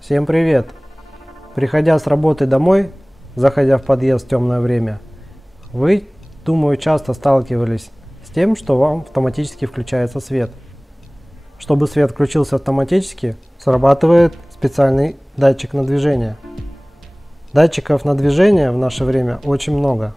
Всем привет! Приходя с работы домой, заходя в подъезд в темное время, вы, думаю, часто сталкивались с тем, что вам автоматически включается свет. Чтобы свет включился автоматически, срабатывает специальный датчик на движение. Датчиков на движение в наше время очень много.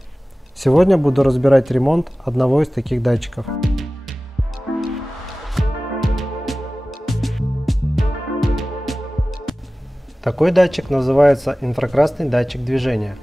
Сегодня буду разбирать ремонт одного из таких датчиков. Такой датчик называется инфракрасный датчик движения.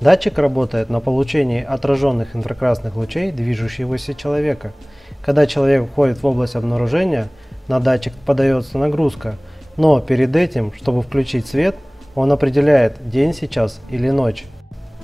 Датчик работает на получении отраженных инфракрасных лучей движущегося человека. Когда человек входит в область обнаружения, на датчик подается нагрузка, но перед этим, чтобы включить свет, он определяет день сейчас или ночь.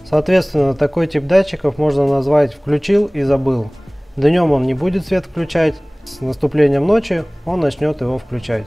Соответственно, такой тип датчиков можно назвать «включил и забыл». Днем он не будет свет включать, с наступлением ночи он начнет его включать.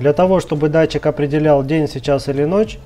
Для того, чтобы датчик определял день, сейчас или ночь,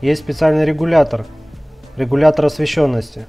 есть специальный регулятор, регулятор освещенности.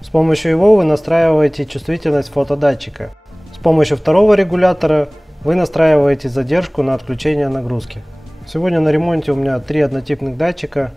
С помощью его вы настраиваете чувствительность фотодатчика. С помощью второго регулятора вы настраиваете задержку на отключение нагрузки. Сегодня на ремонте у меня три однотипных датчика.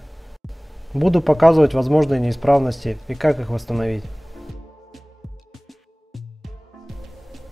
Буду показывать возможные неисправности и как их восстановить.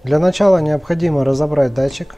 Для начала необходимо разобрать датчик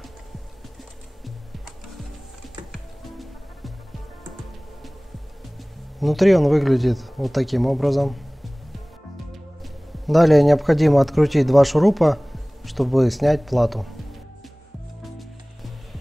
Внутри он выглядит вот таким образом. Далее необходимо открутить два шурупа, чтобы снять плату.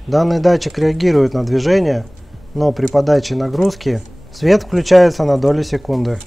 Данный датчик реагирует на движение, но при подаче нагрузки свет включается на долю секунды.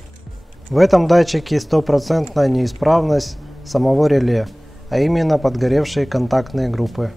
В этом датчике стопроцентная неисправность самого реле, а именно подгоревшие контактные группы.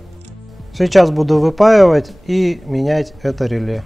Сейчас буду выпаивать и менять это реле.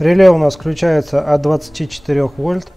Реле у нас включается от 24 вольт.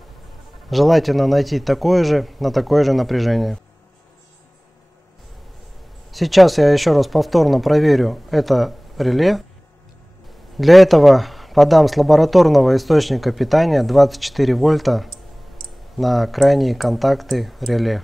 Желательно найти такое же на такое же напряжение. Сейчас я еще раз повторно проверю это реле. Для этого подам с лабораторного источника питания 24 вольта на крайние контакты реле.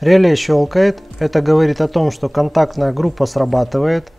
Реле щелкает. Это говорит о том, что контактная группа срабатывает.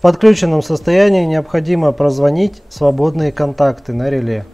В подключенном состоянии необходимо прозвонить свободные контакты на реле.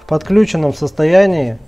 В подключенном состоянии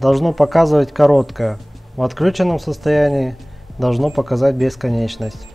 должно показывать короткое, в отключенном состоянии должно показать бесконечность.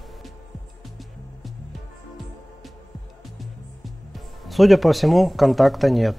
Судя по всему, контакта нет.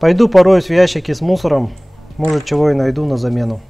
Пойду пороюсь в ящике с мусором, может чего и найду на замену.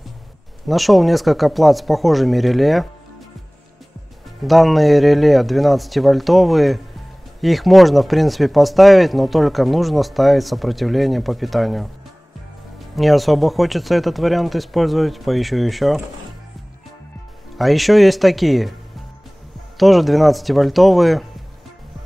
Нашел несколько плат с похожими реле. Данные реле 12 вольтовые. Их можно в принципе поставить, но только нужно ставить сопротивление по питанию. Не особо хочется этот вариант использовать, поищу еще. А еще есть такие. Тоже 12 вольтовые.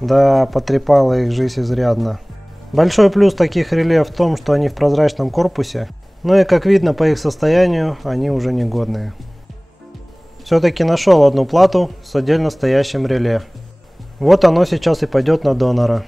Да, потрепала их жизнь изрядно. Большой плюс таких реле в том, что они в прозрачном корпусе. Ну и как видно по их состоянию, они уже негодные. Все-таки нашел одну плату с отдельно стоящим реле. Вот оно сейчас и пойдет на донора.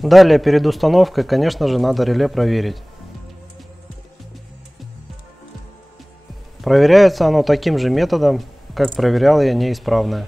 Далее перед установкой, конечно же, надо реле проверить. Проверяется оно таким же методом, как проверял я неисправное.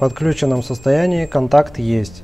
Подключенном состоянии контакт есть.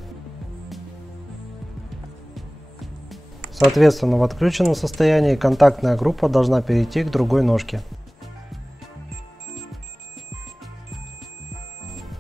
Соответственно, в отключенном состоянии контактная группа должна перейти к другой ножке.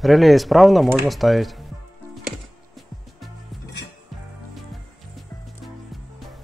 Реле исправно можно ставить.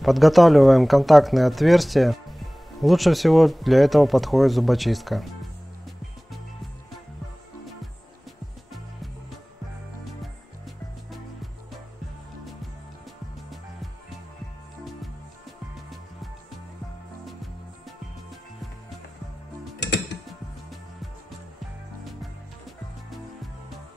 Подготавливаем контактные отверстия. Лучше всего для этого подходит зубочистка.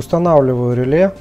Устанавливаю реле.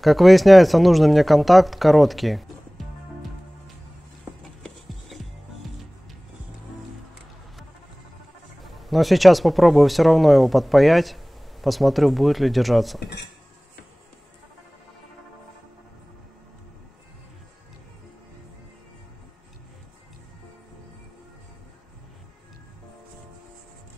Как выясняется, нужный мне контакт короткий. Но сейчас попробую все равно его подпаять. Посмотрю, будет ли держаться.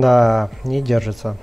Да, не держится.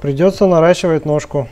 Придется наращивать ножку.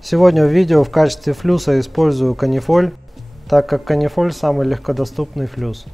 Сегодня в видео в качестве флюса использую канифоль, так как канифоль самый легкодоступный флюс.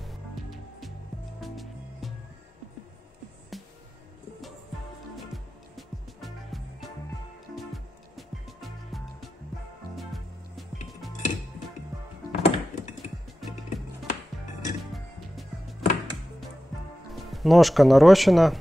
Ножка нарощена.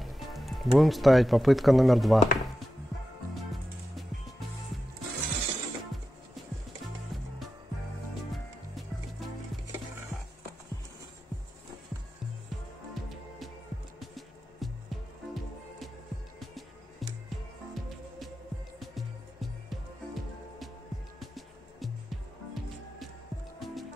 Будем ставить попытка номер два.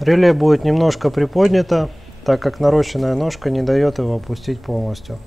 Реле будет немножко приподнято, так как нарощенная ножка не дает его опустить полностью.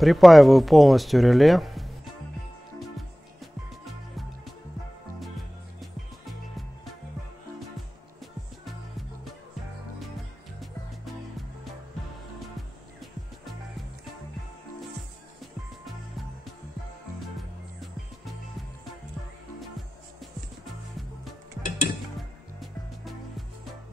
Припаиваю полностью реле.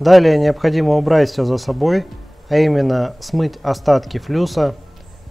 Далее необходимо убрать все за собой, а именно смыть остатки флюса.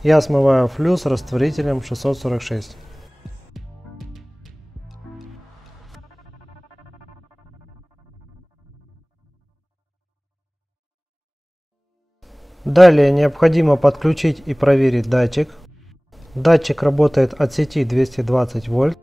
Я смываю флюс растворителем 646. Далее необходимо подключить и проверить датчик. Датчик работает от сети 220 вольт.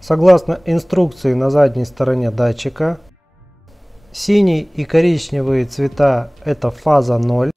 Согласно инструкции на задней стороне датчика, Синий и коричневые цвета – это фаза 0,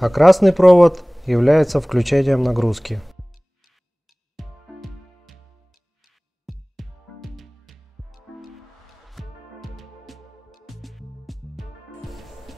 а красный провод является включением нагрузки.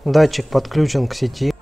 Датчик подключен к сети.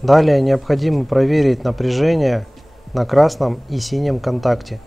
Далее необходимо проверить напряжение на красном и синем контакте.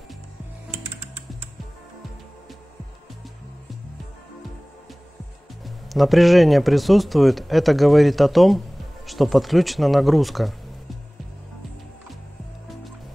Напряжение присутствует, это говорит о том, что подключена нагрузка.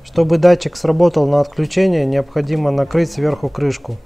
Чтобы датчик сработал на отключение, необходимо накрыть сверху крышку.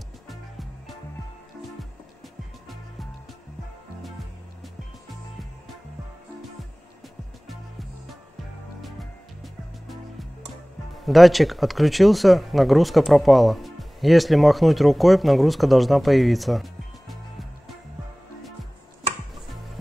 Датчик отключился, нагрузка пропала. Если махнуть рукой, нагрузка должна появиться.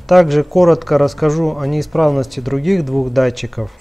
Также коротко расскажу о неисправности других двух датчиков.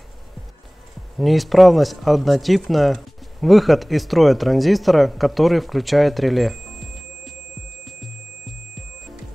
Неисправность однотипная. Выход из строя транзистора, который включает реле.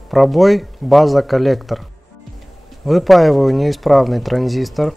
Пробой база коллектор. Выпаиваю неисправный транзистор.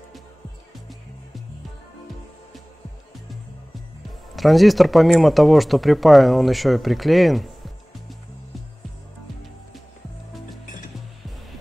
Транзистор помимо того, что припаян, он еще и приклеен.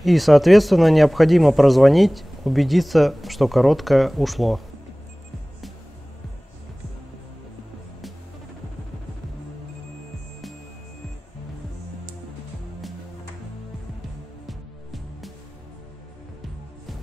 И соответственно необходимо прозвонить, убедиться, что короткое ушло.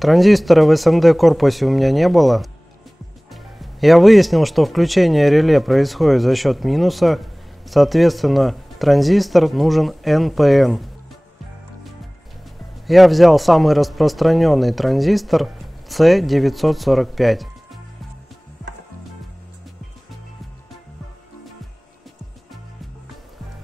Транзистора в SMD корпусе у меня не было, я выяснил, что включение реле происходит за счет минуса, соответственно транзистор нужен NPN. Я взял самый распространенный транзистор C945.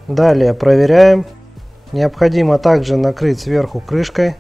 Далее проверяем. Необходимо также накрыть сверху крышкой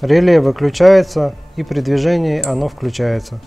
Реле выключается и при движении оно включается.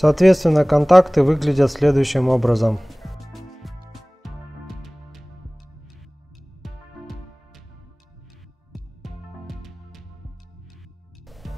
Соответственно, контакты выглядят следующим образом.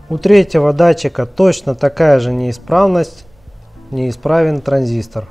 У третьего датчика точно такая же неисправность, неисправен транзистор.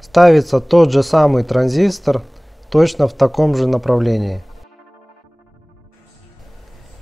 Ставится тот же самый транзистор точно в таком же направлении.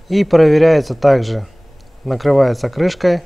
И проверяется также, накрывается крышкой.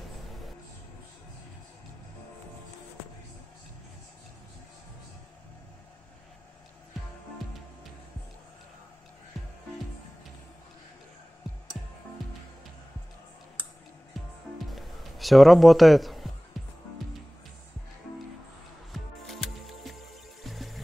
Все работает.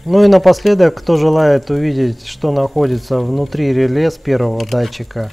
Ну и напоследок, кто желает увидеть, что находится внутри реле с первого датчика,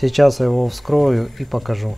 сейчас я его вскрою и покажу.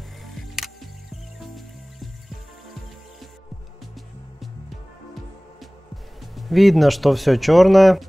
Видно, что все черное,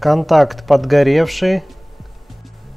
контакт подгоревший.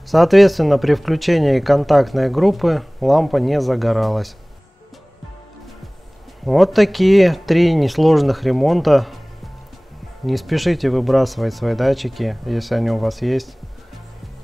Соответственно, при включении контактной группы лампа не загоралась. Вот такие три несложных ремонта не спешите выбрасывать свои датчики, если они у вас есть.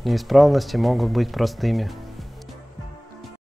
Неисправности могут быть простыми.